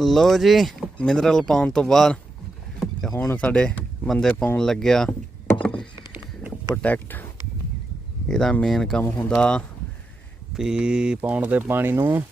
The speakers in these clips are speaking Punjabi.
ਲੋ ਜੀ ਮਿਨਰਲ ਪਾਉਣ ਤੋਂ ਬਾਅਦ ਤੇ ਹੁਣ ਸਾਡੇ ਬੰਦੇ ਪਾਉਣ ਲੱਗਿਆ ਪ੍ਰੋਟੈਕਟ ਇਹਦਾ ਮੇਨ ਕੰਮ ਹੁੰਦਾ ਵੀ ਪਾਉਣ ਦੇ ਪਾਣੀ ਨੂੰ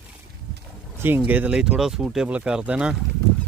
ਝੀਂਗੇ ਦੇ ਲਈ ਥੋੜਾ ਸੂਟੇਬਲ ਕਰ ਦੇਣਾ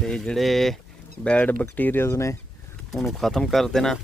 ਤੇ ਜਿਹੜੇ ਬੈਡ ਬੈਕਟੀਰੀਆਜ਼ ਨੇ ਉਹਨੂੰ ਖਤਮ ਕਰ ਦੇਣਾ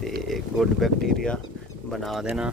ਤੇ ਗੁੱਡ ਬੈਕਟੀਰੀਆ ਬਣਾ ਦੇਣਾ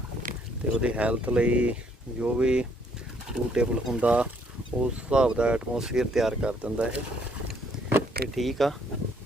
ਤੇ ਉਹਦੀ ਹੈਲਥ ਲਈ ਜੋ ਵੀ ਸੂਟੇਬਲ ਹੁੰਦਾ ਉਸ ਹਿਸਾਬ ਦਾ ਐਟਮੋਸਫੇਅਰ ਤਿਆਰ ਕਰ ਦਿੰਦਾ ਇਹ। ਤੇ ਠੀਕ ਆ,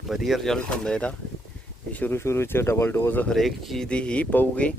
ਵਧੀਆ ਰਿਜ਼ਲਟ ਹੁੰਦਾ ਇਹਦਾ। ਇਹ ਸ਼ੁਰੂ ਸ਼ੁਰੂ ਚ ਡਬਲ ਡੋਜ਼ ਹਰੇਕ ਚੀਜ਼ ਦੀ ਹੀ ਪਊਗੀ।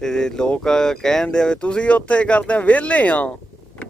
ਤੇ ਲੋਕ ਕਹਿੰਦੇ ਆ ਵੀ ਤੁਸੀਂ ਉੱਥੇ ਕਰਦੇ ਆ ਵਿਹਲੇ ਆ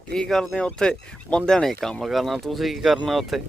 ਕੀ ਕਰਦੇ ਆ ਉੱਥੇ? ਬੰਦਿਆਂ ਨੇ ਕੰਮ ਕਰਨਾ, ਤੁਸੀਂ ਕੀ ਕਰਨਾ ਉੱਥੇ?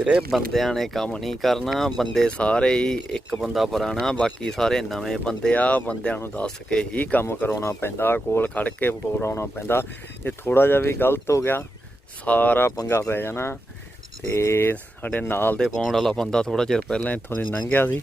ਵੀਰੇ, ਬੰਦਿਆਂ ਨੇ ਕੰਮ ਨਹੀਂ ਕਰਨਾ, ਬੰਦੇ ਸਾਰੇ ਹੀ ਇੱਕ ਬੰਦਾ ਪੁਰਾਣਾ, ਬਾਕੀ ਸਾਰੇ ਨਵੇਂ ਬੰਦੇ ਆ, ਬੰਦਿਆਂ ਨੂੰ ਦੱਸ ਕੇ ਹੀ ਕੰਮ ਕਰਾਉਣਾ ਪੈਂਦਾ, ਕੋਲ ਖੜ ਕੇ ਕਰਾਉਣਾ ਪੈਂਦਾ। ਇਹ ਥੋੜਾ ਜਿਹਾ ਵੀ ਗਲਤ ਹੋ ਗਿਆ, ਸਾਰਾ ਪੰਗਾ ਪੈ ਜਾਣਾ। ਤੇ ਸਾਡੇ ਨਾਲ ਦੇ ਪਾਉਣ ਵਾਲਾ ਬੰਦਾ ਥੋੜਾ ਚਿਰ ਪਹਿਲਾਂ ਇੱਥੋਂ ਦੀ ਲੰਘਿਆ ਸੀ।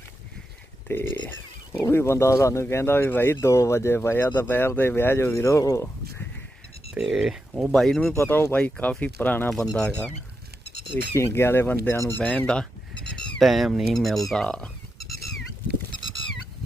ਤੇ ਉਹ ਵੀ ਬੰਦਾ ਸਾਨੂੰ ਕਹਿੰਦਾ ਵੀ ਭਾਈ 2 ਵਜੇ ਪਿਆ ਦੁਪਹਿਰ ਦੇ ਵਿਆਹ ਜੋ ਵੀਰੋ। ਤੇ ਉਹ ਬਾਈ ਨੂੰ ਵੀ ਪਤਾ, ਉਹ ਬਾਈ ਕਾਫੀ ਪੁਰਾਣਾ ਬੰਦਾ ਹੈਗਾ। ਵੀ ਝੀਂਗੇ ਵਾਲੇ ਬੰਦਿਆਂ ਨੂੰ ਬਹਿਣ ਦਾ ਟਾਈਮ ਨਹੀਂ ਮਿਲਦਾ।